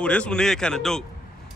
Oh, this one here kind of dope.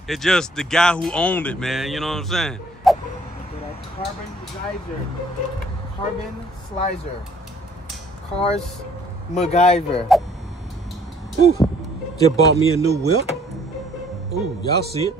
It's just the guy who owned it, man. You know what I'm saying? Carbon geyser. Carbon slicer. Cars MacGyver. Ooh, just bought me a new whip. Ooh, y'all see it?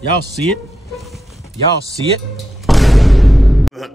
Y'all see it? Y'all see it?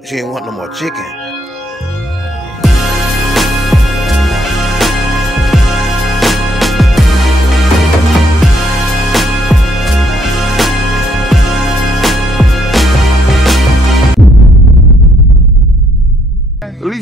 She ain't want no more chicken.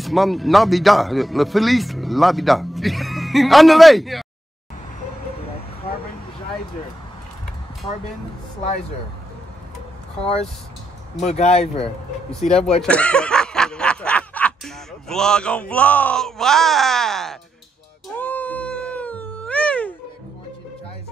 Feliz mam Navidad. Feliz Navidad. Andale. Carbon geyser. Carbon slicer. Cars MacGyver. You see that boy trying to Vlog on vlog. Why?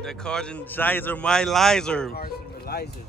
The Carson Jizer, my lizer.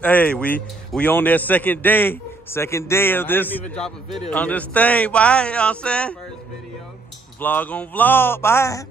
Hey, we we on that second day, second day of this even drop a video on yet. this thing. Why? You know what I'm saying? First video. Vlog on vlog. Bye.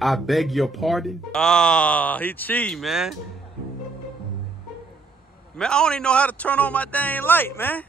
I beg your pardon. Oh, he cheating, man. Man, I don't even know how to turn on my dang light, man.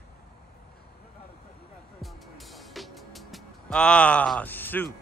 Ah, shoot.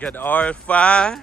Got the RS5.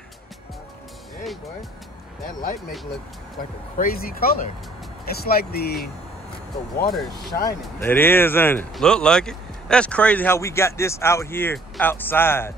Hey, boy. That light make look like a crazy color. It's like the the water is shining. It is, ain't it? Look like it. That's crazy how we got this out here outside.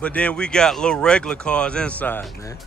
But then we got little regular cars inside, man.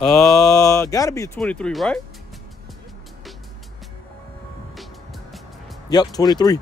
Uh, gotta be a 23, right? Yep, 23.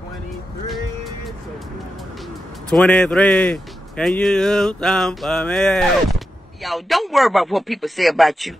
23. So if you want to be 23. Can you do something for me? Yo, don't worry about what people say about you.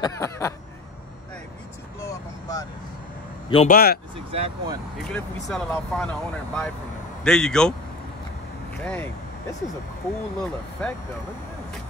Hey, B2 blow up, I'm gonna buy this. You gonna buy it? This exact one. Even if we sell it, I'll find an owner and buy it from him. There you go. Dang, this is a cool little effect though. Look at this.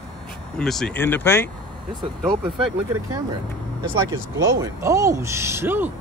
Let me see. In the paint? It's a dope effect. Look at the camera. It's like it's glowing. Oh, shoot.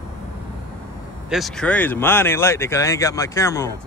That's crazy. Mine ain't like that because I ain't got my camera on.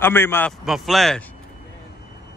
I mean, my, my flash.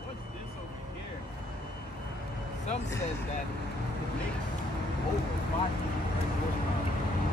What's this over here? Some says that it makes over 500 horsepower.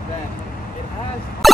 That it has. I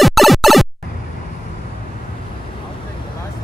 don't think the last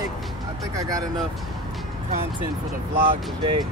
think I think I got enough content for the vlog today.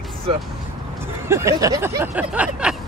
so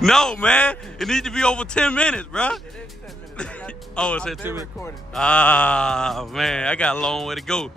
No, man. It needs to be over 10 minutes, bro. it is 10 minutes. Got, Oh, it's at been 10 minutes. Ah, man. I got a long way to go.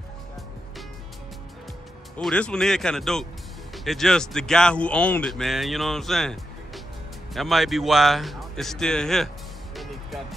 Oh, this one here kind of dope. It's just the guy who owned it, man. You know what I'm saying? That might be why it's still here. Really got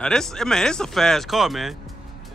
now this, eh, man, it's a fast car, man.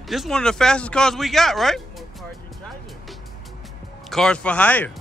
This one of the fastest cars we got, right? Cars. Cars for hire.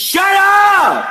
Shut up!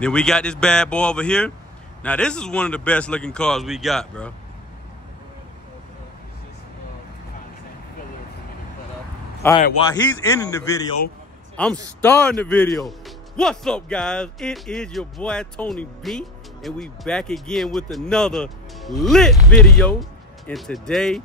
Then we got this bad boy over here. Now this is one of the best looking cars we got, bro. All right, while he's ending the video, I'm starting the video. What's up, guys? It is your boy Tony B, and we back again with another lit video. And today,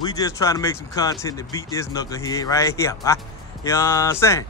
we just trying to make some content to beat this knucklehead right here. right? You know what I'm saying?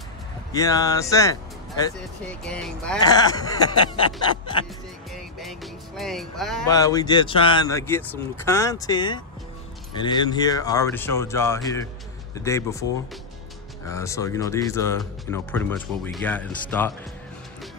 You know what I'm saying? That's it, chick gang, bye. That's it, gang, bang, me, slang, bye. but we just trying to get some content. And in here, I already showed y'all here the day before. Uh, so, you know, these are, you know, pretty much what we got in stock.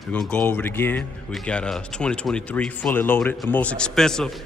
We're gonna go over it again. We got a 2023 fully loaded, the most expensive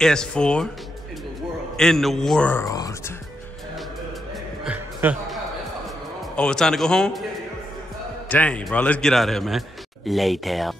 S4 in the world. oh, it's time to go home? Dang, bro, let's get out of here, man. Later.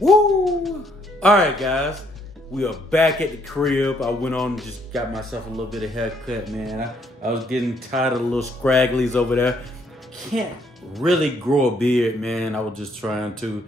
Woo! All right, guys, we are back at the crib. I went on and just got myself a little bit of haircut, man. I, I was getting tired of the little scragglies over there. can't really grow a beard, man. I was just trying to.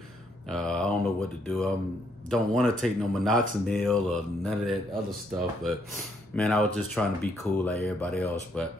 Uh, I don't know what to do. I don't want to take no minoxidil or none of that other stuff. But man, I was just trying to be cool like everybody else. But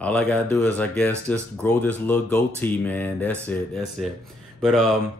all I gotta do is, I guess, just grow this little goatee, man. That's it. That's it. But um,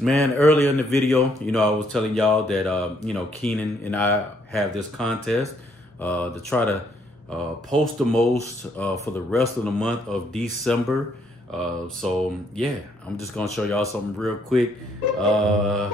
man, earlier in the video, you know, I was telling y'all that uh, you know, Keenan and I have this contest uh, to try to uh, post the most uh, for the rest of the month of December. Uh, so yeah, I'm just gonna show y'all something real quick. Uh,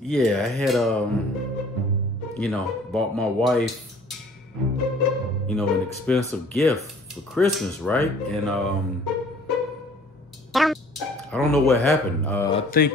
yeah, I had um, you know, bought my wife, you know, an expensive gift for Christmas, right? And um, I don't know what happened. Uh, I think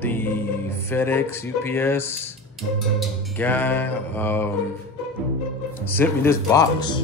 the FedEx, UPS guy um, sent me this box.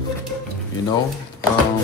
You know, um,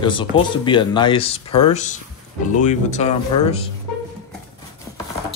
it was supposed to be a nice purse, a Louis Vuitton purse.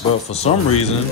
But for some reason,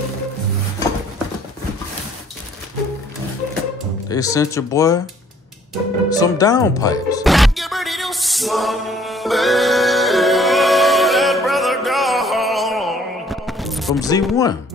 they sent your boy some downpipes. From Z1.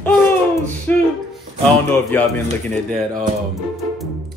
oh shoot. I don't know if y'all been looking at that um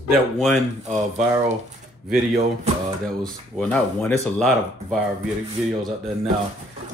that one uh viral video uh that was well not one it's a lot of viral vid- videos out there now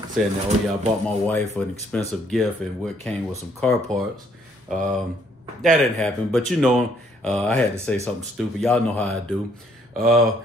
saying that oh yeah I bought my wife an expensive gift and what came with some car parts um that didn't happen but you know uh, I had to say something stupid y'all know how I do uh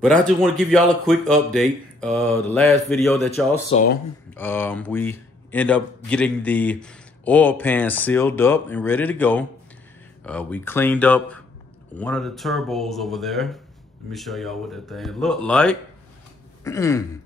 but I just want to give y'all a quick update uh the last video that y'all saw um we end up getting the oil pan sealed up and ready to go. Uh, we cleaned up one of the turbos over there. Let me show y'all what that thing looked like.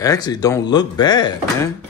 Actually, don't look bad, man.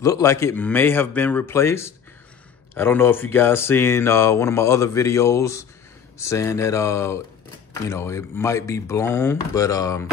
Look like it may have been replaced. I don't know if you guys seen uh, one of my other videos saying that, uh, you know, it might be blown, but um,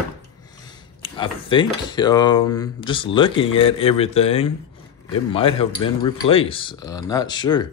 I think um, just looking at everything, it might have been replaced. Uh, not sure.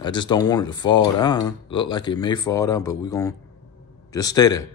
I just don't want it to fall down. Look like it may fall down, but we're going to just stay there.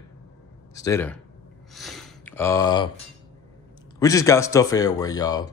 Stay there. Uh, we just got stuff everywhere, y'all.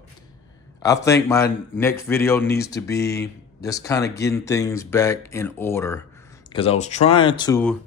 I think my next video needs to be just kind of getting things back in order because I was trying to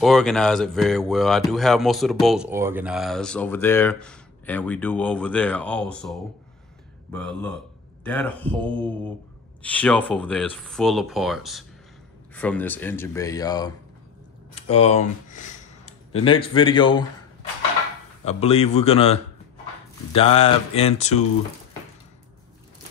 organize it very well. I do have most of the boats organized over there and we do over there also. But look, that whole shelf over there is full of parts from this engine bay, y'all. Um, the next video, I believe we're gonna dive into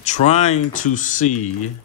trying to see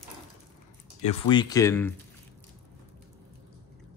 if we can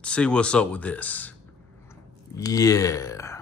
see what's up with this. Yeah.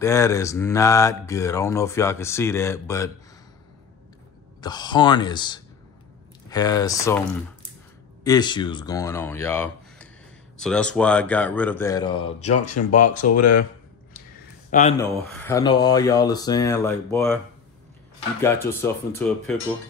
That is not good. I don't know if y'all can see that, but the harness has some issues going on, y'all. So that's why I got rid of that uh, junction box over there. I know, I know all y'all are saying like, boy, you got yourself into a pickle.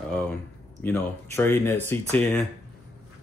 Um, you know, trading that C10.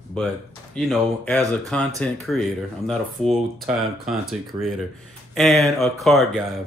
But, you know, as a content creator, I'm not a full-time content creator and a car guy.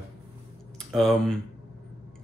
Um,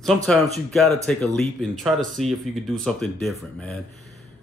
sometimes you got to take a leap and try to see if you could do something different, man.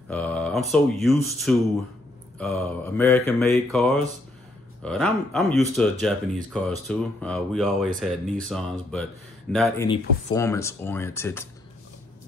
Uh, I'm so used to uh, American-made cars. Uh, and I'm I'm used to Japanese cars too. Uh, we always had Nissans, but not any performance-oriented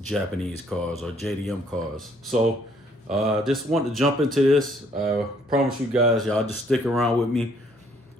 Japanese cars or JDM cars. So uh, just want to jump into this. I promise you guys, y'all just stick around with me.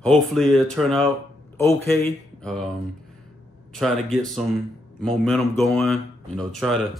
Hopefully it turn out okay. Um, try to get some momentum going. You know, try to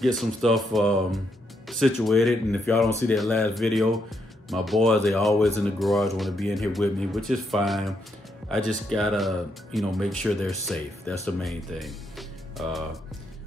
get some stuff um, situated. And if y'all don't see that last video, my boys, they always in the garage, want to be in here with me, which is fine. I just gotta, you know, make sure they're safe. That's the main thing. Uh,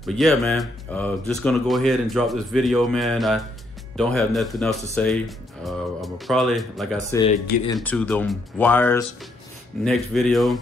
but yeah, man, uh, just gonna go ahead and drop this video, man. I don't have nothing else to say. Uh, I'm gonna probably, like I said, get into them wires next video.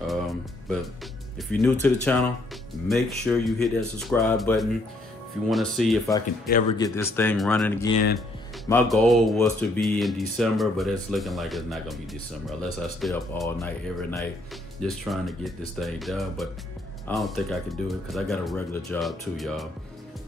Um, but if you're new to the channel, make sure you hit that subscribe button. If you want to see if I can ever get this thing running again, my goal was to be in December, but it's looking like it's not gonna be December unless I stay up all night, every night, just trying to get this thing done. But I don't think I can do it because I got a regular job too, y'all.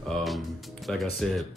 Um, like I said,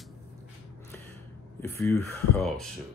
if you, oh shoot,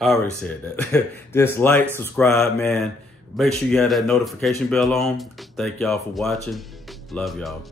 I already said that. Just like, subscribe, man. Make sure you have that notification bell on. Thank y'all for watching. Love y'all.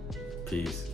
Peace.